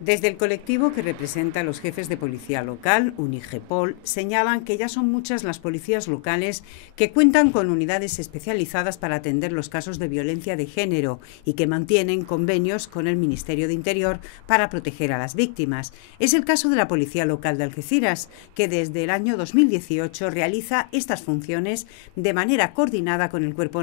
Desde el colectivo que representa a los jefes de policía local, Unigepol, señalan que ya son muchas las policías locales que cuentan con unidades especializadas para atender los casos de violencia de género y que mantienen convenios con el Ministerio de Interior para proteger a las víctimas. Es el caso de la Policía Local de Algeciras, que desde el año 2018 realiza estas funciones de manera coordinada con el Cuerpo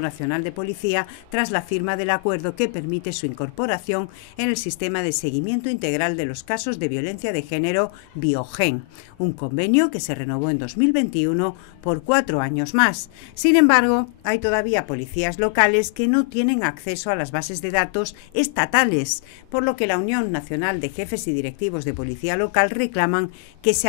Nacional de Policía tras la firma del acuerdo que permite su incorporación en el sistema de seguimiento integral de los Casos de Violencia de Género Biogen, un convenio que se renovó en 2021 por cuatro años más. Sin embargo, hay todavía policías locales que no tienen acceso a las bases de datos estatales, por lo que la Unión Nacional de Jefes y Directivos de Policía Local reclaman que se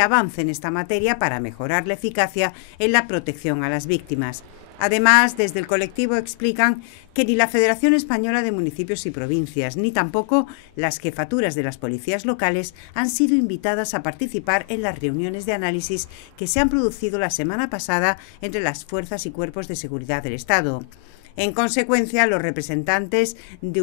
avance en esta materia para mejorar la eficacia en la protección a las víctimas. Además, desde el colectivo explican que ni la Federación Española de Municipios y Provincias, ni tampoco las jefaturas de las policías locales han sido invitadas a participar en las reuniones de análisis que se han producido la semana pasada entre las fuerzas y cuerpos de seguridad del Estado. En consecuencia, los representantes de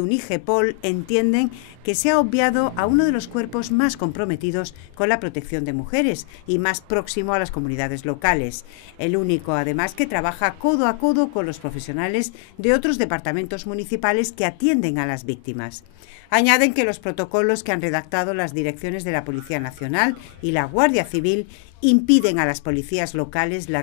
Unigepol entienden que se ha obviado a uno de los cuerpos más comprometidos con la protección de mujeres y más próximo a las comunidades locales. El único, además, que trabaja codo a codo con los profesionales de otros departamentos municipales que atienden a las víctimas. Añaden que los protocolos que han redactado las direcciones de la Policía Nacional y la Guardia Civil impiden a las policías locales la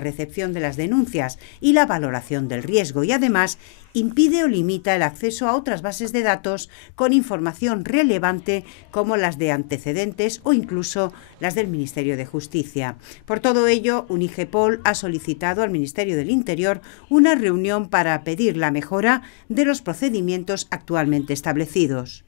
recepción de las denuncias y la valoración del riesgo y además impide o limita el acceso a otras bases de datos con información relevante como las de antecedentes o incluso las del Ministerio de Justicia. Por todo ello, Unigepol ha solicitado al Ministerio del Interior una reunión para pedir la mejora de los procedimientos actualmente establecidos.